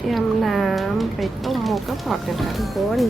เตรียมน้ำไปต้มโมกาพอตกันค่ะทุกคน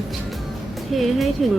เทให้ถึง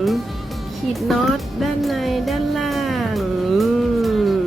ขีดน็อตด้านในด้านล่างอื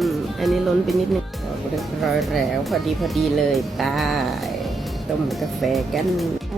มอันนี้ล้นไปนิดนึงเรียบร้อยแล้วพอดีพอดีเลยบายต้มกาแฟกัน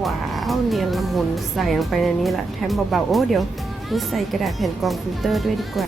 ว้าวเนียนละมุนใส่ลงไปในนี้ละแถมเบาๆโอ้เดี๋ยวนี่ใส่กระดาษแผ่นกรองฟิลเตอร์ด้วยดีกว่า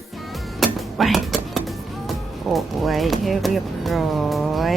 ไปโอบไว้ให้เรียบร้อย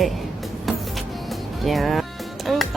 เดี๋ยวตั้งเต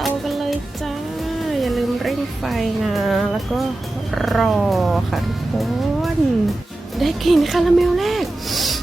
ากันเลยจ้า อย่าลืมเร่งไฟนะ แล้วก็รอค่ะทุกคน ได้กลิ่นคาราเมลแรก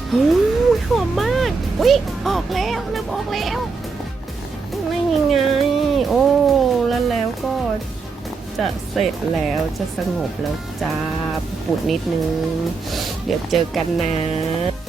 โอ้ยหอมมาก อุ๊ยออกแล้วน้ำออกแล้วไม่ไง โอ้แล้วแล้วก็จะเสร็จแล้วจะสงบแล้วจ้าปุดนิดนึง เดี๋ยวเจอกันนะ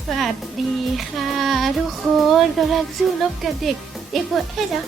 สวัสดีค่ะ ทุกคนกำลังสู้รบกับเด็กเด็กเพื่อเอ๊ะจ๊ะ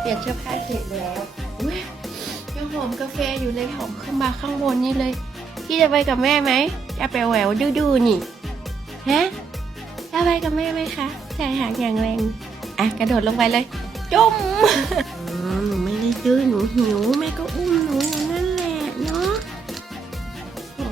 เปลี่ยนเสื้อผ้าเสร็จแล้วอุ๊ยยังหอมกาแฟอยู่เลยหอมขึ้นมาข้างบนนี่เลย พี่จะไปกับแม่ไหมจะไปแหววดูดูๆนี่ฮะจะไปกับแม่ไหมคะใส่หางอย่างแรงอะกระโดดลงไปเลยจุ่มหนูไม่ได้ดื้อหนูหิวแม่ก็อุ้มหนูอยู่นั่นแหละเนาะโอ้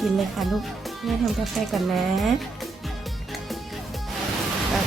กินเลยค่ะลูกแม่ทำกาแฟก่อนนะ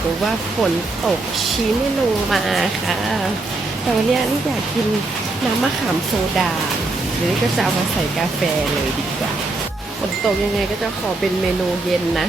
รากฏว่าฝนตกชี้ไม่ลงมาค่ะ แต่วันนี้นี่อยากกินน้ำมะขามโซดาเดี๋ยวนี้ก็จะเอามาใส่กาแฟเลยดีกว่าฝนตกยังไงก็จะขอเป็นเมนูเย็นนะ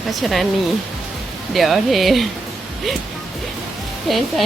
เพราะฉะนั้นนี่เดี๋ยวเทเทใส่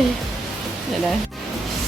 เดี๋ยวนะ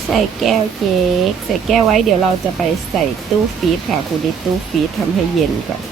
ใส่แก้วเจ๊กใส่แก้วไว้เดี๋ยวเราจะไปใส่ตู้ฟีดค่ะ คุณดิตู้ฟีดทำให้เย็นก่อน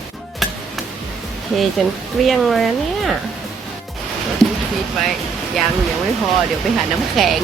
เทจนเกลี้ยงเลยอะเนี่ย เอาตู้ฟีดไว้ยังยังไม่พอเดี๋ยวไปหาน้ำแข็ง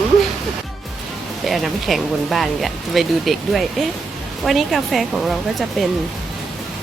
ไปเอาน้ำแข็งบนบ้านกันจะไปดูเด็กด้วย เอ๊ะ วันนี้กาแฟของเราก็จะเป็น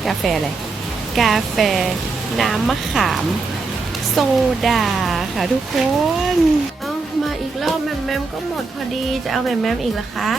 กาแฟอะไร กาแฟน้ำมะขาม โซดาค่ะทุกคน เอามาอีกรอบแมมแมมก็หมดพอดีจะเอาแมมแมมอีกเหรอคะ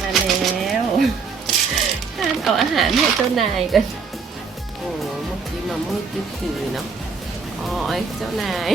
มาแล้วทานเอาอาหารให้เจ้านายกัน โอ้เมื่อกี้มามืดตื้อๆเนาะ อ๋อไอ้เจ้านาย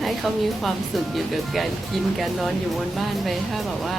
ให้เขามีความสุขอยู่กับการกินการนอนอยู่บนบ้านไปถ้าแบบว่า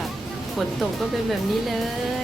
ฝนตกก็เป็นแบบนี้เล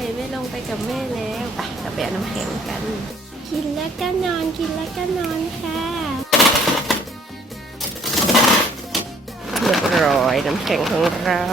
ย ไม่ลงไปกับแม่แล้วไปเราไปเอาน้ำแข็งกัน กินแล้วก็นอนกินแล้วก็นอนค่ะเรียบร้อยน้ำแข็งของเรา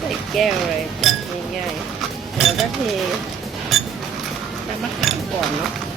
ใส่แก้วเลยจ้ะง่ายๆแล้วก็เทน้ำมะขามก่อนเนาะแล้ว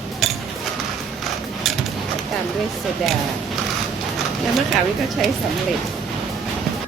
ตามด้วยโซดา น้ำมะขามนี่ก็ใช้สำเร็จ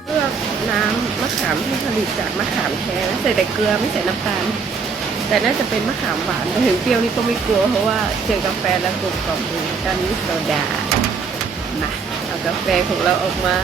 เลือกน้ำมะขามที่ผลิตจากมะขามแท้ใส่แต่เกลือไม่ใส่น้ำตาล แต่น่าจะเป็นมะขามหวานแต่ถึงเปรี้ยวนี่ก็ไม่กลัวเพราะว่าเจอกาแฟแล้วกลมกล่อมดีตอนนี้โซดา มาเอากาแฟของเราออกมา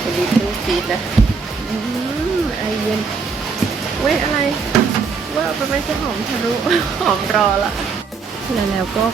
ไปดีตู้ฟีดนะอืมไอเย็นเว้ยอะไร ว่าไปไม่จะหอมทะลุหอมรอละ แล้วแล้วก็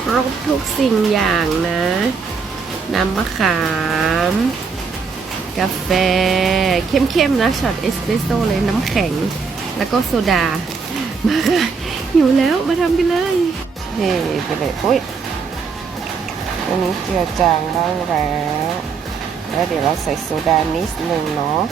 ครบทุกสิ่งอย่างนะ น้ำมะขาม กาแฟ เข้มๆนะช็อตเอสเปรสโซ่เลยน้ำแข็ง แล้วก็โซดา มาค่ะหิวแล้วมาทำกันเลยเฮ้ไปเลยโอ้ยอันนี้เจือจางบ้างแล้ว แล้วเดี๋ยวเราใส่โซดานิดนึงเนาะ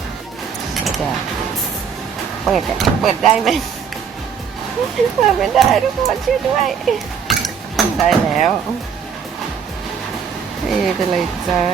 โซดาเปิดเปิดได้ไหม เปิดไม่ได้ทุกคนช่วยด้วย ได้แล้วเฮ้ไปเลยจ้า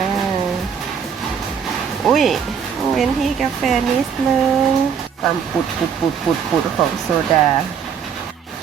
อุ้ยเว้นที่กาแฟนิดนึงความปุดปุดปุดปุดปุดของโซดา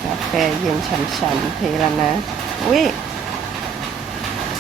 กาแฟเย็นฉันๆเทแล้วนะ อุ้ย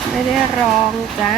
ไม่ได้รองจ้า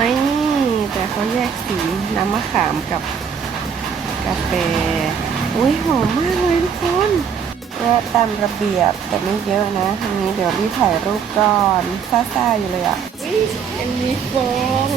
นี่แต่เขาแยกสีน้ำมะขามกับกาแฟ อุ้ยหอมมากเลยทุกคนก็ตามระเบียบแต่ไม่เยอะนะทีนี้เดี๋ยวรีบถ่ายรูปก่อนซ่าๆอยู่เลยอะยังมีฟอง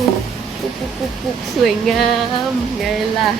ปุ๊บปุ๊บปุ๊บปุ๊บสวยงามไงล่ะ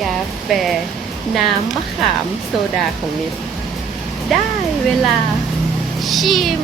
กาแฟ น้ำมะขามโซดาของนิดได้เวลาชิม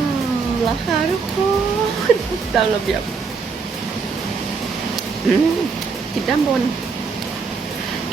แล้วค่ะทุกคนตามระเบียบอืมติดด้านบน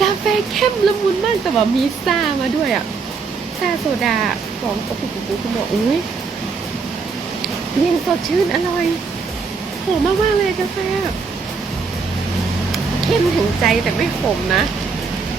กาแฟเข้มละมุนมากแต่ว่ามีซ่ามาด้วยอะซ่าโซดาฟองกระปุกกระปุกคุณบอกอุ้ยเย็นสดชื่นอร่อยหอมมากๆเลยกาแฟเข้มถึงใจแต่ไม่ขมนะ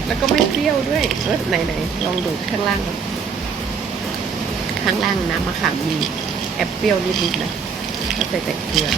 แล้วก็ไม่เปรี้ยวด้วยเออไหนไหนลองดูข้างล่างก่อนข้างล่างน้ำมะขามมีแอบเปรี้ยวนิดๆนะก็ใส่แต่เกลือ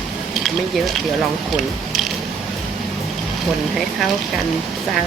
ไม่เยอะเดี๋ยวลองคน คนให้เข้ากันจ้า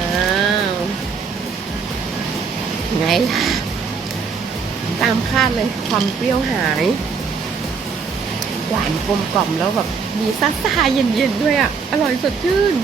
ไงล่ะ ตามคาดเลยความเปรี้ยวหาย หวานกลมกล่อมแล้วแบบ มีซ่าซาเย็นๆด้วยอะ อร่อยสดชื่น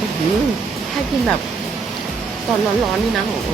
อื้อหือถ้ากินแบบ ตอนร้อนๆนี่นะโอ้โห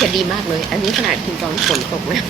จะดีมากเลย อันนี้ขนาดกินตอนฝนตกนะ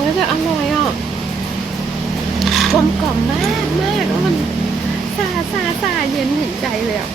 โอ้ยแต่อร่อยอะกลมกล่อมมากมากแล้วมันซาซาซาเย็นถึงใจเลยอะ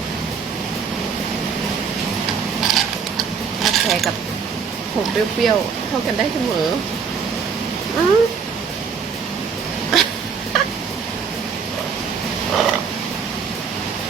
กาแฟกับผมเปรี้ยวๆเข้ากันได้เสมออืม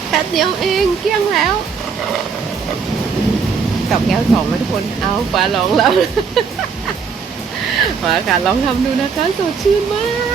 แป๊บเดียวเองเกลี้ยงแล้วกับแก้วสองนะทุกคน เอาฟ้าลองแล้ว มาค่ะลองทำดูนะคะ สดชื่นมาก